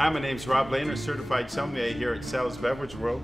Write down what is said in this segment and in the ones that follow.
Hi, my name's Rob Lehner, certified sommelier here at Sal's Beverage World.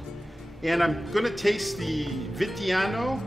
And I'm going to taste the Vitiano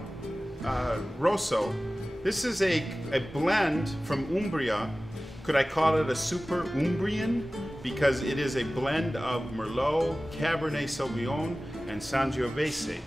uh, Rosso. This is a, a blend from Umbria. Could I call it a super Umbrian? Because it is a blend of Merlot, Cabernet Sauvignon, and Sangiovese.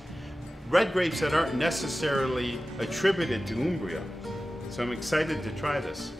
Red grapes that aren't necessarily attributed to Umbria. So I'm excited to try this.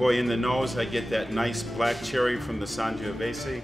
Boy, in the nose, I get that nice black cherry from the Sangiovese.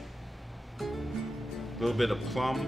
A little bit of plum.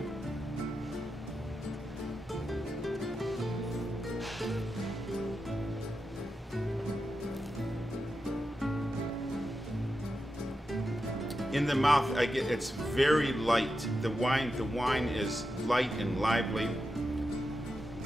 In the mouth, I get it's very light. The wine, the wine is light and lively.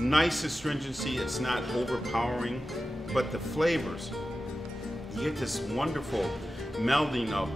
Nice astringency. It's not overpowering, but the flavors you get this wonderful melding of,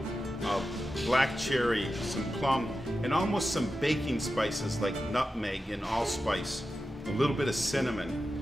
of black cherry, some plum, and almost some baking spices like nutmeg and allspice, a little bit of cinnamon.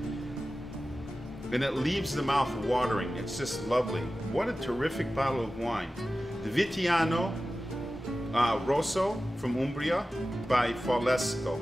And it leaves the mouth watering. It's just lovely. What a terrific bottle of wine. The Vitiano uh, Rosso from Umbria by Falesco.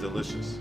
Delicious.